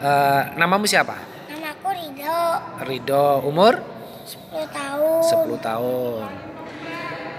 Eh, namamu siapa? Namaku Rido, Rido. Umur? 10 tahun. 10 tahun.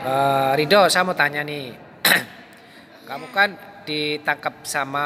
Eh, Rido, saya mau tanya nih. Kamu kan ditangkap sama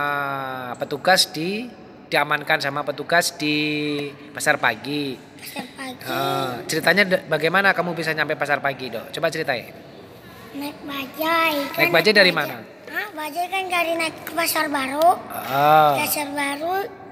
petugas di diamankan sama petugas di pasar pagi. Pasar pagi. Eh, ceritanya bagaimana kamu bisa nyampe pasar pagi, Dok? Coba ceritain. Naik bajai. Naik bajai dari mana? Hah, bajai kan dari naik ke pasar baru. Oh, Pasar baru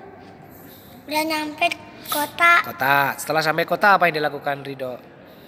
udah nyampe kota kota. Setelah sampai kota apa yang dilakukan Rido?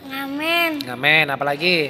ngamen, Ngamen, apalagi?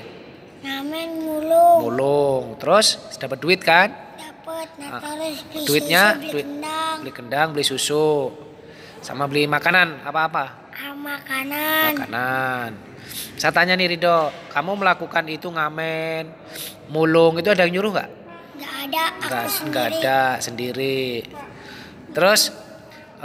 ngamen mulung. Mulung. Terus dapat duit kan? Dapat, nah Ah, terus beli duitnya, susu, beli duit- kendang, Beli kendang, beli susu. Sama beli makanan, apa-apa? ah, makanan. Makanan. Saya tanya nih Rido, kamu melakukan itu ngamen, mulung itu ada yang nyuruh nggak? Nggak ada, Nggak, nggak ada sendiri. Terus,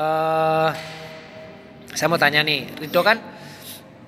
eh, saya mau tanya nih, Rido kan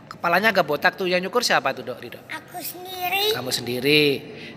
kepalanya agak botak tuh, yang nyukur siapa tuh dok Rido? Aku sendiri Kamu sendiri.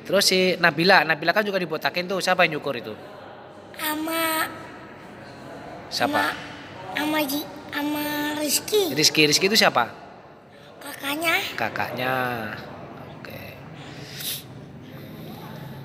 Terus si Nabila, Nabila kan juga dibotakin tuh, siapa yang nyukur itu? sama Siapa? sama Ji, sama Rizky, Rizky, Rizky itu siapa? kakaknya. kakaknya. Oke.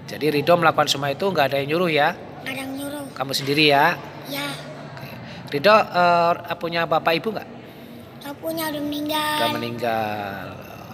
Jadi Rido melakukan semua itu nggak ada yang nyuruh ya? Nggak ada yang nyuruh. Kamu sendiri ya? Ya, Rido eh, punya bapak ibu nggak? punya udah meninggal. Udah meninggal.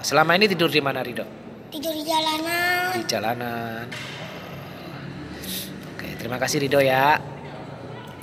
Selama ini tidur di mana Rido? Tidur di jalanan. Di jalanan. Oke, terima kasih Rido ya.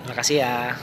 Terima kasih ya.